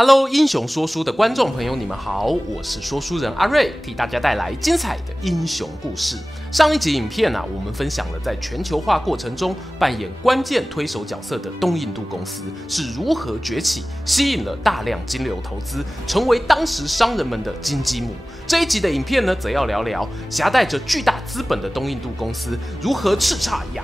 Hello，英雄说书的观众朋友，你们好，我是说书人阿瑞，替大家带来精彩的英雄故事。上一集影片啊，我们分享了在全球化过程中扮演关键推手角色的东印度公司是如何崛起，吸引了大量金流投资，成为当时商人们的金鸡母。这一集的影片呢，则要聊聊携带着巨大资本的东印度公司如何叱咤亚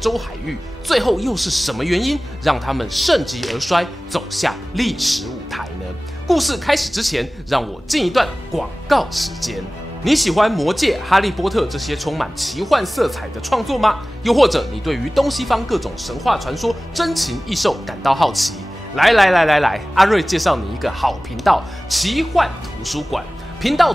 洲海域，最后又是什么原因让他们盛极而衰，走下历史台呢？故事开始之前，让我进一段广告时间。你喜欢《魔界》《哈利波特》这些充满奇幻色彩的创作吗？又或者你对于东西方各种神话传说、真情异兽感到好奇？来来来来来，阿瑞介绍你一个好频道——奇幻图书馆。频道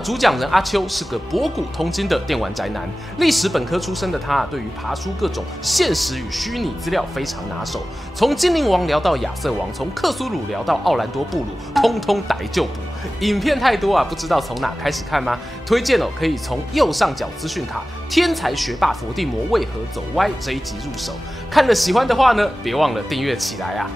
主讲人阿秋是个博古通今的电玩宅男，历史本科出身的他，对于爬梳各种现实与虚拟资料非常拿手。从精灵王聊到亚瑟王，从克苏鲁聊到奥兰多布鲁，通通逮就补。影片太多啊，不知道从哪开始看吗？推荐哦，可以从右上角资讯卡“天才学霸佛地魔为何走歪”这一集入手。看了喜欢的话呢，别忘了订阅起来啊！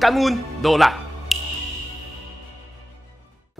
感恩罗兰。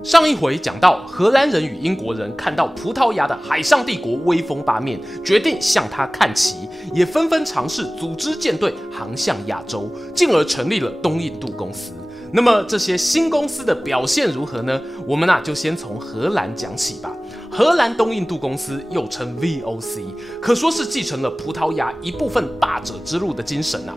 上一回讲到，荷兰人与英国人看到葡萄牙的海上帝国威风八面，决定向他看齐，也纷纷尝试组织舰队航向亚洲，进而成立了东印度公司。那么这些新公司的表现如何呢？我们啊就先从荷兰讲起吧。荷兰东印度公司又称 VOC，可说是继承了葡萄牙一部分霸者之路的精神啊，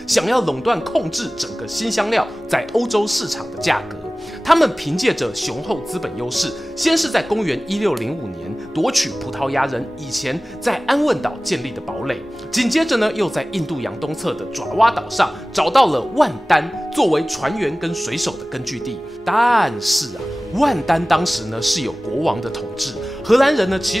想要垄断控制整个新香料在欧洲市场的价格。他们凭借着雄厚资本优势，先是在公元一六零五年夺取葡萄牙人以前在安汶岛建立的堡垒，紧接着呢，又在印度洋东侧的爪哇岛上找到了万丹作为船员跟水手的根据地。但是啊，万丹当时呢是有国王的统治，荷兰人呢其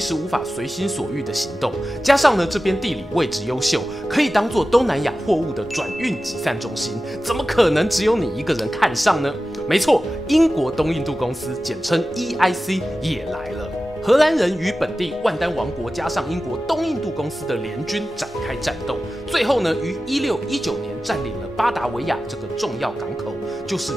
实无法随心所欲的行动，加上呢这边地理位置优秀，可以当做东南亚货物的转运集散中心，怎么可能只有你一个人看上呢？没错，英国东印度公司简称 EIC 也来了。荷兰人与本地万丹王国加上英国东印度公司的联军展开战斗，最后呢，于一六一九年占领了巴达维亚这个重要港口，就是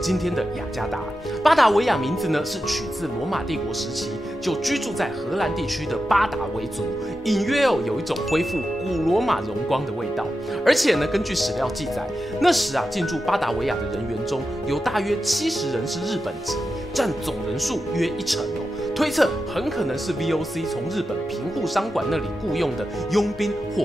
今天的雅加达。巴达维亚名字呢是取自罗马帝国时期就居住在荷兰地区的巴达维族，隐约哦有一种恢复古罗马荣光的味道。而且呢，根据史料记载，那时啊进驻巴达维亚的人员中有大约七十人是日本籍，占总人数约一成哦。推测很可能是 VOC 从日本平户商馆那里雇佣的佣兵或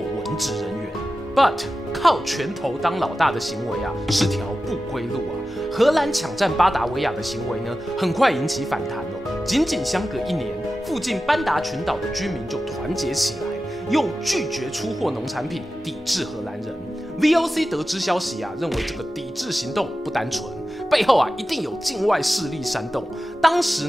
文职人员，but 靠拳头当老大的行为啊，是条不归路啊。荷兰抢占巴达维亚的行为呢，很快引起反弹哦。仅仅相隔一年，附近班达群岛的居民就团结起来，用拒绝出货农产品抵制荷兰人。VOC 得知消息啊，认为这个抵制行动不单纯。背后啊，一定有境外势力煽动。当时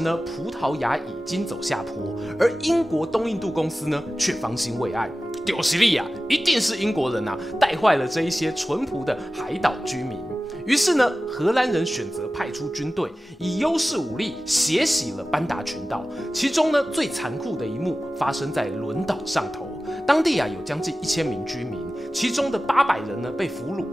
呢，葡萄牙已经走下坡，而英国东印度公司呢，却方兴未艾。丢西利亚一定是英国人啊，带坏了这一些淳朴的海岛居民。于是呢，荷兰人选择派出军队，以优势武力血洗了班达群岛。其中呢，最残酷的一幕发生在伦岛上头。当地啊，有将近一千名居民。其中的八百人呢，被俘虏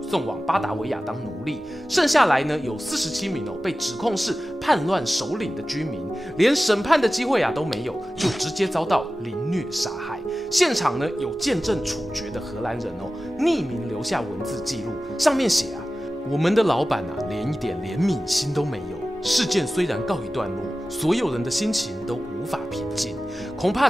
送往巴达维亚当奴隶，剩下来呢，有四十七名哦被指控是叛乱首领的居民，连审判的机会啊都没有，就直接遭到凌虐杀害。现场呢，有见证处决的荷兰人哦，匿名留下文字记录，上面写啊，我们的老板啊连一点怜悯心都没有。事件虽然告一段落，所有人的心情都无法平静，恐怕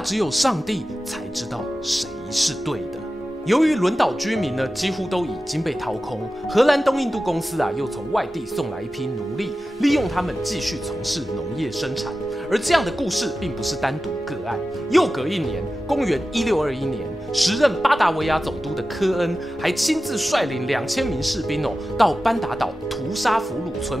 只有上帝才知道谁是对的。由于轮岛居民呢几乎都已经被掏空，荷兰东印度公司啊又从外地送来一批奴隶，利用他们继续从事农业生产。而这样的故事并不是单独个案。又隔一年，公元一六二一年，时任巴达维亚总督的科恩还亲自率领两千名士兵哦到班达岛屠杀俘虏村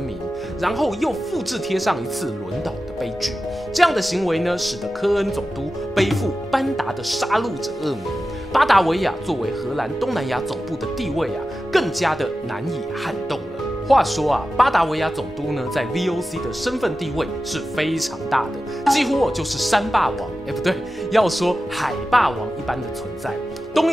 民，然后又复制贴上一次轮岛的悲剧。这样的行为呢，使得科恩总督背负班达的杀戮者恶名。巴达维亚作为荷兰东南亚总部的地位啊，更加的难以撼动了。话说啊，巴达维亚总督呢，在 VOC 的身份地位是非常大的，几乎就是山霸王，哎，不对，要说海霸王一般的存在。东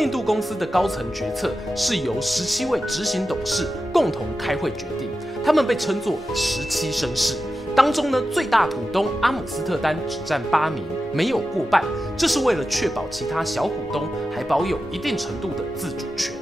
印度公司的高层决策是由十七位执行董事共同开会决定，他们被称作十七绅士。当中呢，最大股东阿姆斯特丹只占八名，没有过半，这是为了确保其他小股东还保有一定程度的自主权。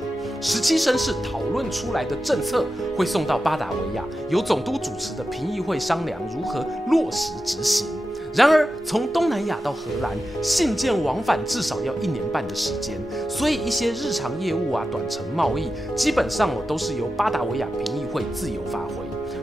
十七绅士讨论出来的政策会送到巴达维亚，由总督主持的评议会商量如何落实执行。然而，从东南亚到荷兰，信件往返至少要一年半的时间，所以一些日常业务啊、短程贸易，基本上我都是由巴达维亚评议会自由发挥。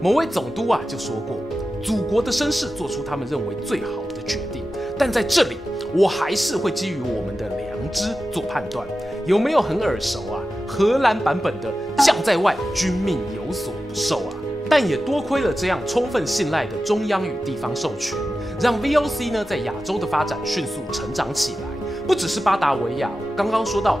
某位总督啊就说过，祖国的绅士做出他们认为最好的决定，但在这里，我还是会基于我们的良知做判断。有没有很耳熟啊？荷兰版本的“将在外，君命有所不受”啊！但也多亏了这样充分信赖的中央与地方授权，让 VOC 呢在亚洲的发展迅速成长起来。不只是巴达维亚，刚刚说到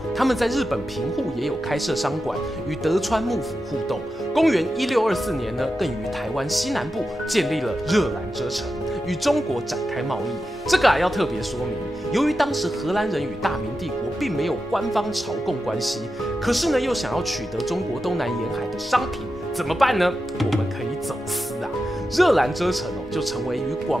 他们在日本平户也有开设商馆，与德川幕府互动。公元一六二四年呢，更于台湾西南部建立了热兰遮城，与中国展开贸易。这个啊要特别说明，由于当时荷兰人与大明帝国并没有官方朝贡关系，可是呢又想要取得中国东南沿海的商品，怎么办呢？我们可以走私啊！热兰遮城哦，就成为与广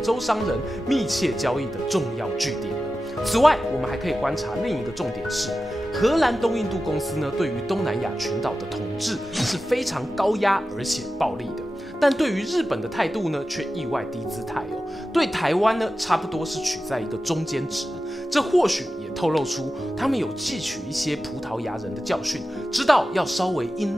州商人密切交易的重要据点。此外，我们还可以观察另一个重点是，荷兰东印度公司呢，对于东南亚群岛的统治是非常高压而且暴力的，但对于日本的态度呢，却意外低姿态哦。对台湾呢，差不多是取在一个中间值，这或许也透露出他们有汲取一些葡萄牙人的教训，知道要稍微因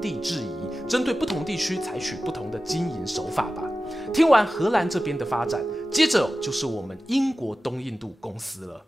地制宜，针对不同地区采取不同的经营手法吧。听完荷兰这边的发展，接着就是我们英国东印度公司了。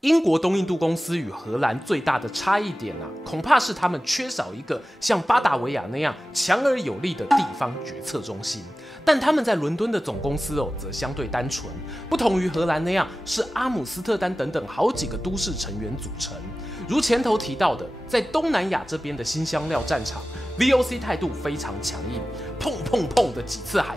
英国东印度公司与荷兰最大的差异点啊，恐怕是他们缺少一个像巴达维亚那样强而有力的地方决策中心。但他们在伦敦的总公司哦，则相对单纯，不同于荷兰那样是阿姆斯特丹等等好几个都市成员组成。如前头提到的，在东南亚这边的新香料战场，VOC 态度非常强硬，砰砰砰的几次海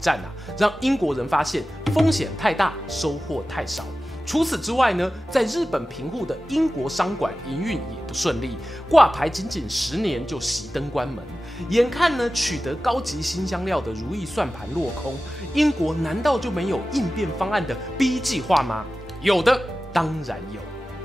战啊，让英国人发现风险太大，收获太少。除此之外呢，在日本平户的英国商馆营运也不顺利，挂牌仅仅十年就熄灯关门。眼看呢取得高级新香料的如意算盘落空，英国难道就没有应变方案的 B 计划吗？有的，当然有。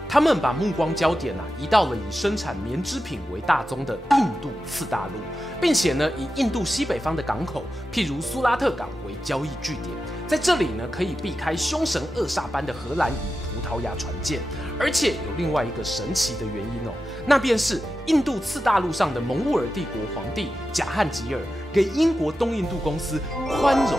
他们把目光焦点啊移到了以生产棉织品为大宗的印度次大陆，并且呢以印度西北方的港口，譬如苏拉特港为交易据点，在这里呢可以避开凶神恶煞般的荷兰与葡萄牙船舰，而且有另外一个神奇的原因哦，那便是印度次大陆上的蒙兀尔帝国皇帝贾汉吉尔给英国东印度公司宽容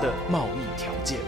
的贸易条件。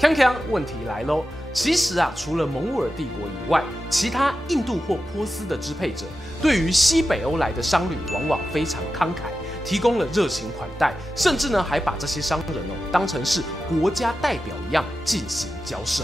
锵锵，问题来喽。其实啊，除了蒙古尔帝国以外，其他印度或波斯的支配者，对于西北欧来的商旅，往往非常慷慨，提供了热情款待，甚至呢，还把这些商人哦当成是国家代表一样进行交涉。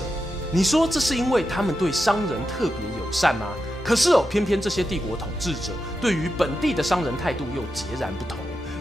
你说这是因为他们对商人特别友善吗？可是哦，偏偏这些帝国统治者对于本地的商人态度又截然不同。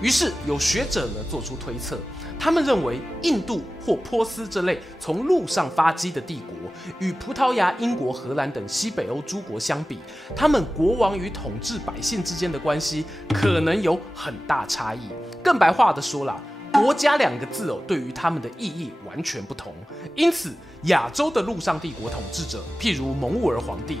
于是有学者呢做出推测，他们认为印度或波斯这类从陆上发迹的帝国，与葡萄牙、英国、荷兰等西北欧诸国相比，他们国王与统治百姓之间的关系可能有很大差异。更白话的说啦。国家两个字哦，对于他们的意义完全不同。因此，亚洲的陆上帝国统治者，譬如蒙兀尔皇帝，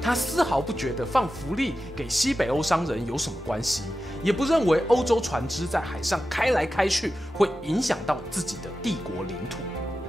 他丝毫不觉得放福利给西北欧商人有什么关系，也不认为欧洲船只在海上开来开去会影响到自己的帝国领土。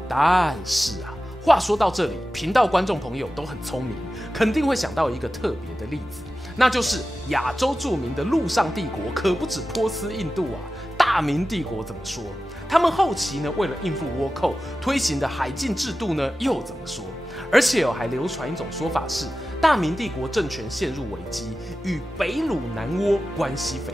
但是啊，话说到这里，频道观众朋友都很聪明，肯定会想到一个特别的例子，那就是亚洲著名的陆上帝国可不止波斯、印度啊。大明帝国怎么说？他们后期呢，为了应付倭寇推行的海禁制度呢，又怎么说？而且哦，还流传一种说法是，大明帝国政权陷入危机，与北虏南倭关系匪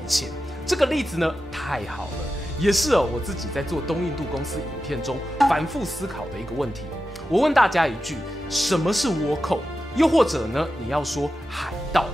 浅。这个例子呢，太好了，也是哦，我自己在做东印度公司影片中反复思考的一个问题。我问大家一句：什么是倭寇？又或者呢，你要说海盗。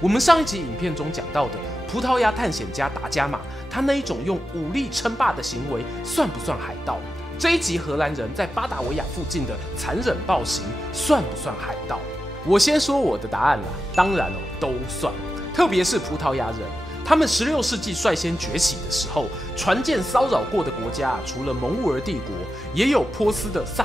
我们上一集影片中讲到的葡萄牙探险家达伽马，他那一种用武力称霸的行为，算不算海盗？这一集荷兰人在巴达维亚附近的残忍暴行，算不算海盗？我先说我的答案啦，当然哦，都算。特别是葡萄牙人，他们十六世纪率先崛起的时候，船舰骚扰过的国家，除了蒙兀儿帝国，也有波斯的萨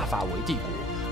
法维帝国。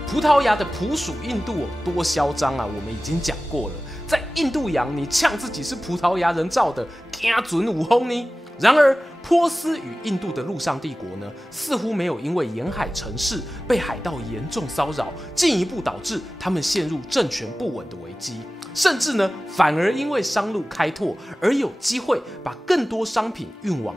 葡萄牙的普属印度，多嚣张啊！我们已经讲过了。在印度洋，你呛自己是葡萄牙人造的，惊准五轰呢？然而，波斯与印度的陆上帝国呢，似乎没有因为沿海城市被海盗严重骚扰，进一步导致他们陷入政权不稳的危机，甚至呢，反而因为商路开拓而有机会把更多商品运往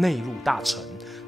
内陆大城。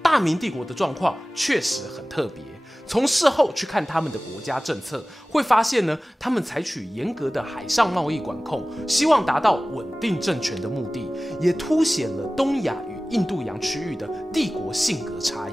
大明帝国的状况确实很特别。从事后去看他们的国家政策，会发现呢，他们采取严格的海上贸易管控，希望达到稳定政权的目的，也凸显了东亚与印度洋区域的帝国性格差。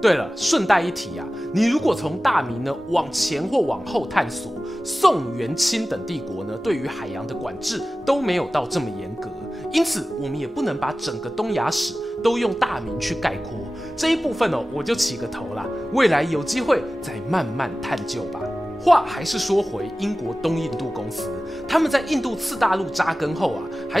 对了，顺带一提啊，你如果从大明呢往前或往后探索，宋、元、清等帝国呢，对于海洋的管制都没有到这么严格，因此我们也不能把整个东亚史都用大明去概括。这一部分哦，我就起个头啦，未来有机会再慢慢探究吧。话还是说回英国东印度公司，他们在印度次大陆扎根后啊，还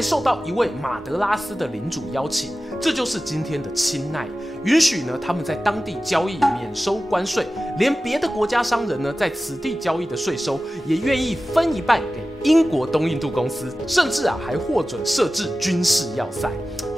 受到一位马德拉斯的领主邀请，这就是今天的钦奈，允许呢他们在当地交易免收关税，连别的国家商人呢在此地交易的税收也愿意分一半给英国东印度公司，甚至啊还获准设置军事要塞。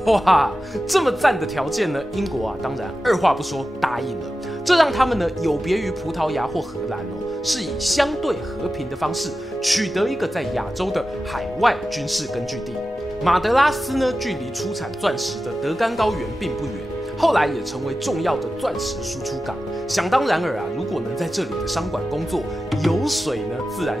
哇，这么赞的条件呢，英国啊当然二话不说答应了，这让他们呢有别于葡萄牙或荷兰哦。是以相对和平的方式取得一个在亚洲的海外军事根据地。马德拉斯呢，距离出产钻石的德干高原并不远，后来也成为重要的钻石输出港。想当然尔啊，如果能在这里的商馆工作，油水呢自然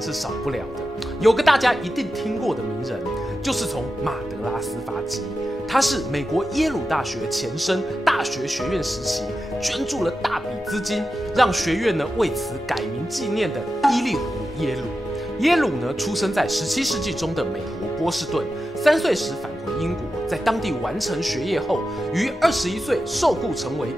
是少不了的。有个大家一定听过的名人，就是从马德拉斯发迹。他是美国耶鲁大学前身大学学院时期捐助了大笔资金，让学院呢为此改名纪念的伊利湖耶鲁。耶鲁呢出生在十七世纪中的美国波士顿，三岁时返回英国，在当地完成学业后，于二十一岁受雇成为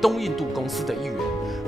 东印度公司的一员。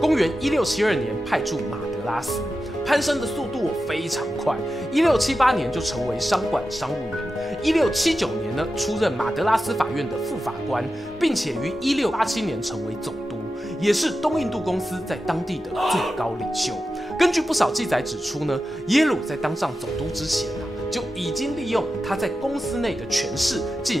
公元一六七二年派驻马德拉斯，攀升的速度非常快，一六七八年就成为商管商务员。一六七九年呢，出任马德拉斯法院的副法官，并且于一六八七年成为总督，也是东印度公司在当地的最高领袖。根据不少记载指出呢，耶鲁在当上总督之前啊，就已经利用他在公司内的权势进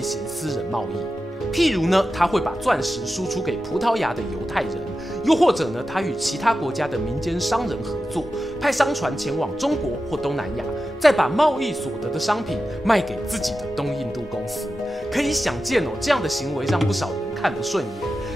行私人贸易。譬如呢，他会把钻石输出给葡萄牙的犹太人，又或者呢，他与其他国家的民间商人合作，派商船前往中国或东南亚，再把贸易所得的商品卖给自己的东印度公司。可以想见哦，这样的行为让不少人看不顺眼，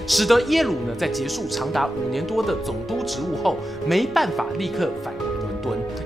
使得耶鲁呢，在结束长达五年多的总督职务后，没办法立刻返回，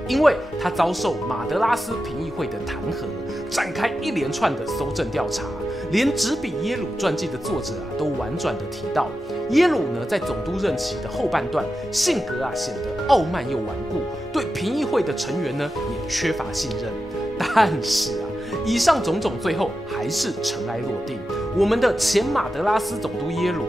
因为他遭受马德拉斯评议会的弹劾，展开一连串的搜证调查。连执笔耶鲁传记的作者啊，都婉转地提到，耶鲁呢在总督任期的后半段，性格啊显得傲慢又顽固，对评议会的成员呢也缺乏信任。但是啊，以上种种最后还是尘埃落定。我们的前马德拉斯总督耶鲁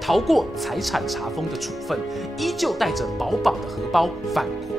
逃过财产查封的处分，依旧带着饱饱的荷包返回。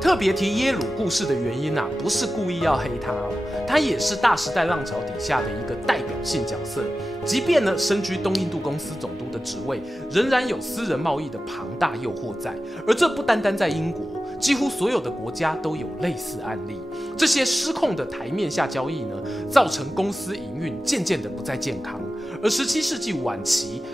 特别提耶鲁故事的原因啊，不是故意要黑他哦，他也是大时代浪潮底下的一个代表性角色。即便呢身居东印度公司总督的职位，仍然有私人贸易的庞大诱惑在。而这不单单在英国，几乎所有的国家都有类似案例。这些失控的台面下交易呢，造成公司营运渐渐的不再健康。而十七世纪晚期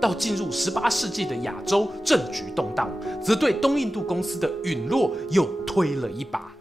到进入十八世纪的亚洲政局动荡，则对东印度公司的陨落又推了一把。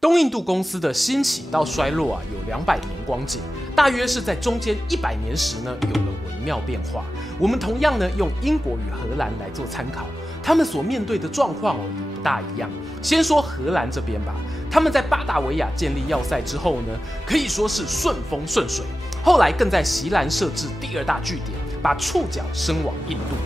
东印度公司的兴起到衰落啊，有两百年光景，大约是在中间一百年时呢，有了微妙变化。我们同样呢，用英国与荷兰来做参考，他们所面对的状况哦，也不大一样。先说荷兰这边吧，他们在巴达维亚建立要塞之后呢，可以说是顺风顺水。后来更在锡兰设置第二大据点，把触角伸往印度。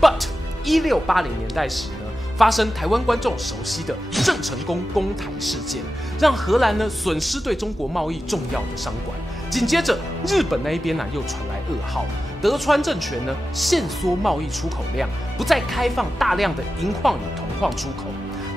But 一六八零年代时呢，发生台湾观众熟悉的郑成功攻台事件，让荷兰呢损失对中国贸易重要的商馆。紧接着，日本那一边呢又传来噩耗，德川政权呢限缩贸易出口量，不再开放大量的银矿与铜矿出口。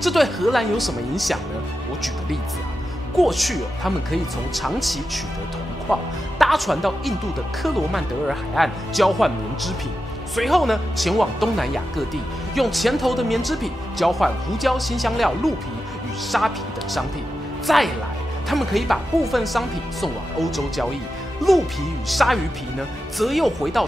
这对荷兰有什么影响呢？我举个例子啊，过去哦，他们可以从长崎取得铜矿，搭船到印度的科罗曼德尔海岸交换棉织品。随后呢，前往东南亚各地，用前头的棉织品交换胡椒、辛香料、鹿皮与沙皮等商品。再来，他们可以把部分商品送往欧洲交易，鹿皮与鲨鱼皮呢，则又回到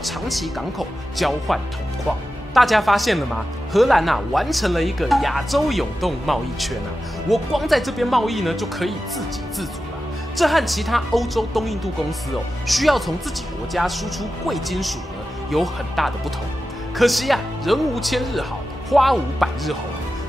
长崎港口交换铜矿。大家发现了吗？荷兰啊，完成了一个亚洲永动贸易圈啊！我光在这边贸易呢，就可以自给自足了。这和其他欧洲东印度公司哦，需要从自己国家输出贵金属呢，有很大的不同，可惜呀、人无千日好，花无百日红。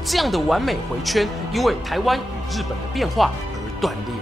这样的完美回圈，因为台湾与日本的变化断裂。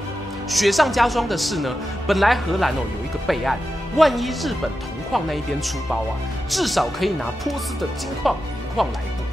雪上加霜的是呢，本来荷兰哦有一个备案，万一日本铜矿那一边出包啊，至少可以拿波斯的金矿、银矿来补。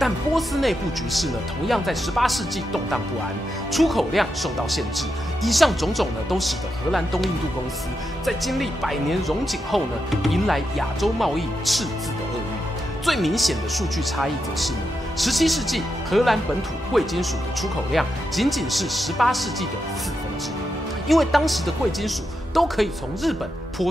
但波斯内部局势呢，同样在十八世纪动荡不安，出口量受到限制。以上种种呢，都使得荷兰东印度公司在经历百年荣景后呢，迎来亚洲贸易赤字的厄运。最明显的数据差异则是呢，十七世纪荷兰本土贵金属的出口量仅仅是十八世纪的四分之一，因为当时的贵金属都可以从日本、波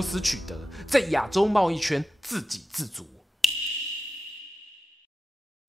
斯取得，在亚洲贸易圈自给自足。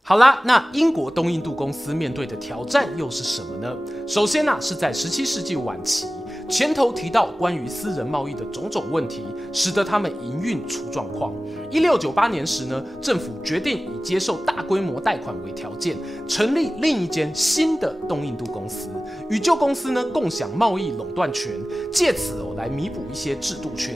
好啦，那英国东印度公司面对的挑战又是什么呢？首先呢、是在十七世纪晚期，前头提到关于私人贸易的种种问题，使得他们营运出状况。一六九八年时呢，政府决定以接受大规模贷款为条件，成立另一间新的东印度公司，与旧公司呢共享贸易垄断权，借此哦来弥补一些制度缺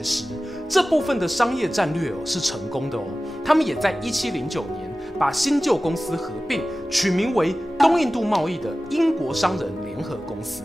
失。这部分的商业战略哦是成功的哦，他们也在一七零九年。把新旧公司合并，取名为东印度贸易的英国商人联合公司。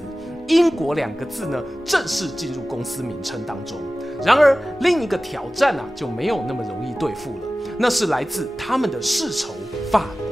英国两个字呢，正式进入公司名称当中。然而，另一个挑战啊，就没有那么容易对付了。那是来自他们的世仇法国。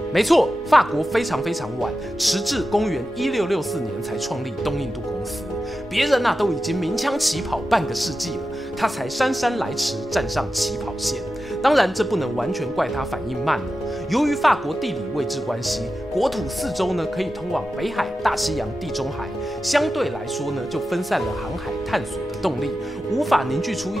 没错，法国非常非常晚，迟至公元一六六四年才创立东印度公司。别人啊都已经鸣枪起跑半个世纪了，他才姗姗来迟，站上起跑线。当然，这不能完全怪他反应慢了。由于法国地理位置关系，国土四周呢可以通往北海、大西洋、地中海，相对来说呢就分散了航海探索的动力，无法凝聚出一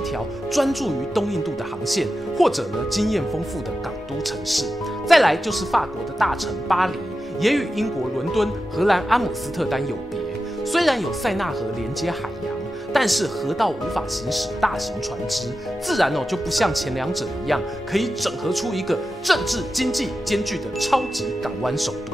条专注于东印度的航线，或者呢经验丰富的港都城市。再来就是法国的大城巴黎，也与英国伦敦、荷兰阿姆斯特丹有别，虽然有塞纳河连接海洋。但是河道无法行驶大型船只，自然哦就不像前两者一样，可以整合出一个政治经济兼具的超级港湾首都。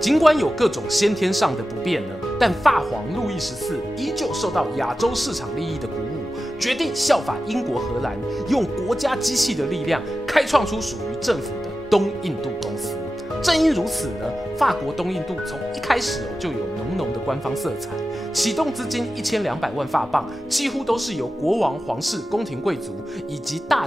尽管有各种先天上的不便呢，但法皇路易十四依旧受到亚洲市场利益的鼓舞，决定效法英国、荷兰，用国家机器的力量，开创出属于政府的东印度公司。正因如此呢，法国东印度从一开始就有浓浓的官方色彩。启动资金一千两百万法镑，几乎都是由国王、皇室、宫廷贵族以及大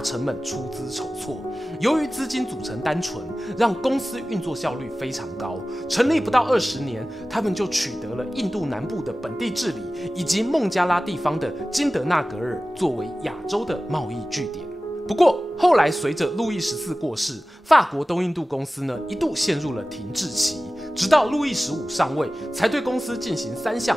臣们出资筹措。由于资金组成单纯，让公司运作效率非常高。成立不到二十年，他们就取得了印度南部的本地治理，以及孟加拉地方的金德纳格尔作为亚洲的贸易据点。不过后来随着路易十四过世，法国东印度公司呢一度陷入了停滞期，直到路易十五上位，才对公司进行三项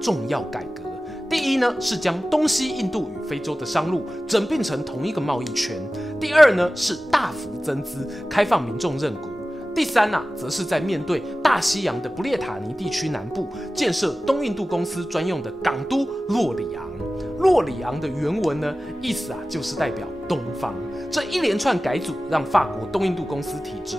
重要改革。第一呢是将东西印度与非洲的商路整并成同一个贸易圈；第二呢是大幅增资，开放民众认股；第三呢、则是在面对大西洋的不列塔尼地区南部，建设东印度公司专用的港都洛里昂。洛里昂的原文呢，意思啊就是代表东方。这一连串改组让法国东印度公司体质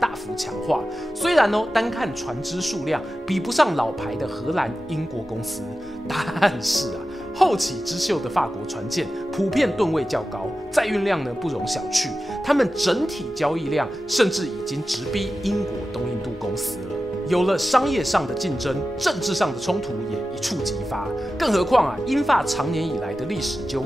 大幅强化。虽然哦，单看船只数量比不上老牌的荷兰、英国公司，但是啊，后起之秀的法国船舰普遍吨位较高，载运量呢不容小觑。他们整体交易量甚至已经直逼英国东印度公司了。有了商业上的竞争，政治上的冲突也一触即发。更何况啊，英法长年以来的历史纠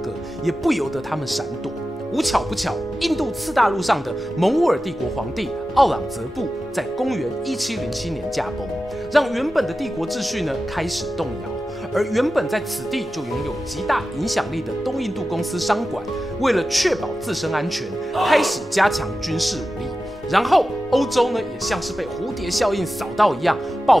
葛也不由得他们闪躲。无巧不巧，印度次大陆上的蒙兀尔帝国皇帝奥朗则布在公元一七零七年驾崩，让原本的帝国秩序呢开始动摇。而原本在此地就拥有极大影响力的东印度公司商馆，为了确保自身安全，开始加强军事武力。然后欧洲呢，也像是被蝴蝶效应扫到一样，爆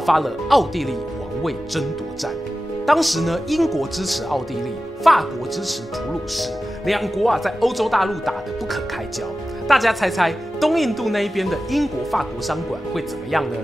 发了奥地利王位争夺战。当时呢，英国支持奥地利，法国支持普鲁士，两国啊在欧洲大陆打得不可开交。大家猜猜，东印度那一边的英国、法国商馆会怎么样呢？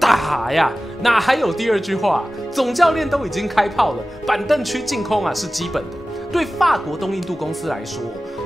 打呀！哪还有第二句话？总教练都已经开炮了，板凳区净空啊是基本的。对法国东印度公司来说，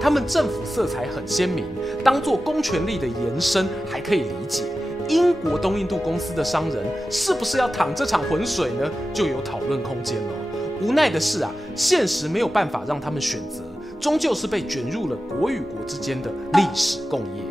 他们政府色彩很鲜明，当做公权力的延伸还可以理解。英国东印度公司的商人是不是要淌这场浑水呢？就有讨论空间了。无奈的是啊，现实没有办法让他们选择，终究是被卷入了国与国之间的历史共业。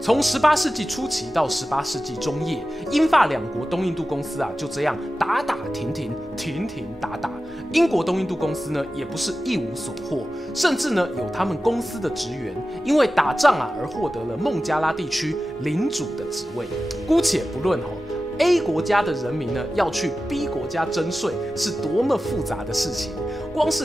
从十八世纪初期到十八世纪中叶，英法两国东印度公司啊就这样打打停停，停停打打。英国东印度公司呢也不是一无所获，甚至呢有他们公司的职员因为打仗啊而获得了孟加拉地区领主的职位。姑且不论哦，A 国家的人民呢要去 B 国家征税是多么复杂的事情，光是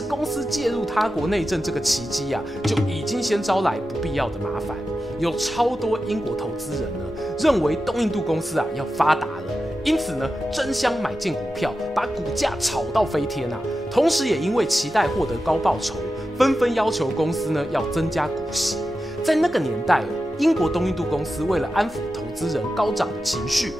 公司介入他国内政这个奇迹呀，就已经先招来不必要的麻烦。有超多英国投资人呢，认为东印度公司啊要发达了，因此呢争相买进股票，把股价炒到飞天啊。同时也因为期待获得高报酬，纷纷要求公司呢要增加股息。在那个年代，英国东印度公司为了安抚投资人高涨的情绪，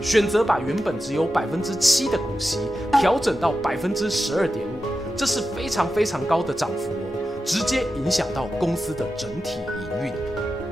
选择把原本只有百分之七的股息调整到百分之十二点五，这是非常非常高的涨幅哦，直接影响到公司的整体营运。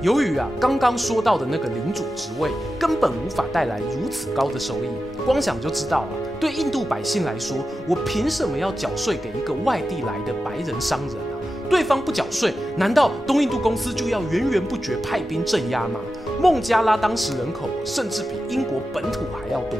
由于啊，刚刚说到的那个领主职位根本无法带来如此高的收益，光想就知道啊，对印度百姓来说，我凭什么要缴税给一个外地来的白人商人啊？对方不缴税，难道东印度公司就要源源不绝派兵镇压吗？孟加拉当时人口甚至比英国本土还要多。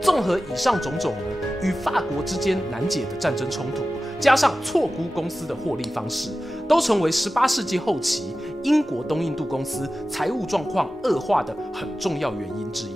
综合以上种种呢，与法国之间难解的战争冲突，加上错估公司的获利方式，都成为十八世纪后期。英国东印度公司财务状况恶化的很重要原因之一，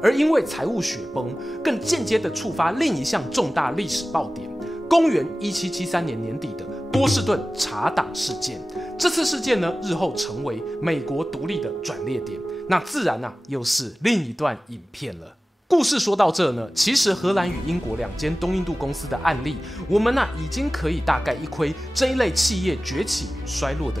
而因为财务雪崩，更间接地触发另一项重大历史爆点——公元一七七三年年底的波士顿茶党事件。这次事件呢，日后成为美国独立的转捩点。那自然啊，又是另一段影片了。故事说到这呢，其实荷兰与英国两间东印度公司的案例，我们呢已经可以大概一窥这一类企业崛起与衰落的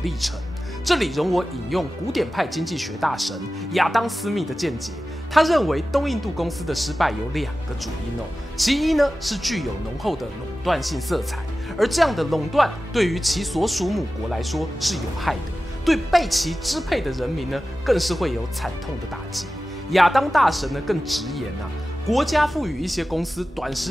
历程。这里容我引用古典派经济学大神亚当·斯密的见解，他认为东印度公司的失败有两个主因哦，其一呢是具有浓厚的垄断性色彩，而这样的垄断对于其所属母国来说是有害的，对被其支配的人民呢更是会有惨痛的打击。亚当大神呢更直言啊，国家赋予一些公司短时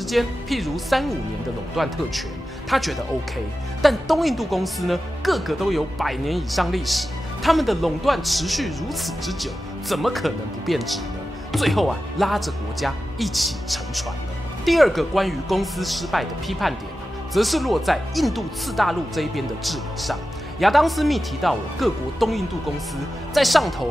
间，譬如三五年的垄断特权，他觉得 OK。但东印度公司呢，个个都有百年以上历史，他们的垄断持续如此之久，怎么可能不变质呢？最后啊，拉着国家一起沉船了。第二个关于公司失败的批判点，则是落在印度次大陆这一边的治理上。亚当斯密提到，我各国东印度公司在上头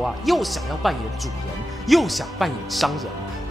啊，又想要扮演主人，又想扮演商人，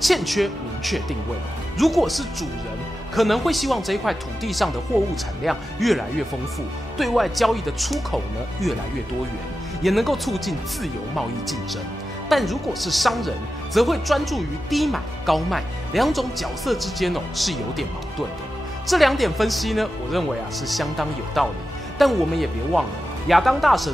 欠缺明确定位。如果是主人，可能会希望这一块土地上的货物产量越来越丰富，对外交易的出口呢越来越多元，也能够促进自由贸易竞争。但如果是商人，则会专注于低买高卖，两种角色之间哦是有点矛盾的。这两点分析呢，我认为啊是相当有道理。但我们也别忘了，亚当大神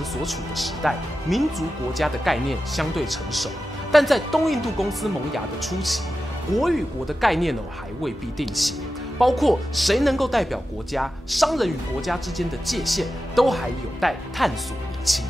所处的时代，民族国家的概念相对成熟，但在东印度公司萌芽的初期，国与国的概念哦还未必定型。包括谁能够代表国家，商人与国家之间的界限都还有待探索厘清。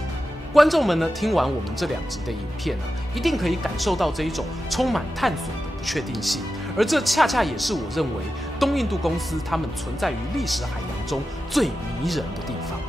观众们呢，听完我们这两集的影片呢，一定可以感受到这一种充满探索的不确定性，而这恰恰也是我认为东印度公司他们存在于历史海洋中最迷人的地方。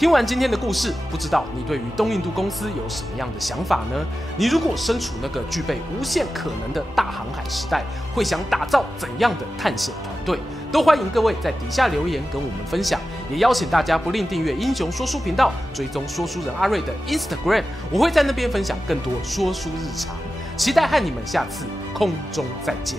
听完今天的故事，不知道你对于东印度公司有什么样的想法呢？你如果身处那个具备无限可能的大航海时代，会想打造怎样的探险团队？都欢迎各位在底下留言跟我们分享，也邀请大家不吝订阅英雄说书频道，追踪说书人阿瑞的 Instagram，我会在那边分享更多说书日常，期待和你们下次空中再见。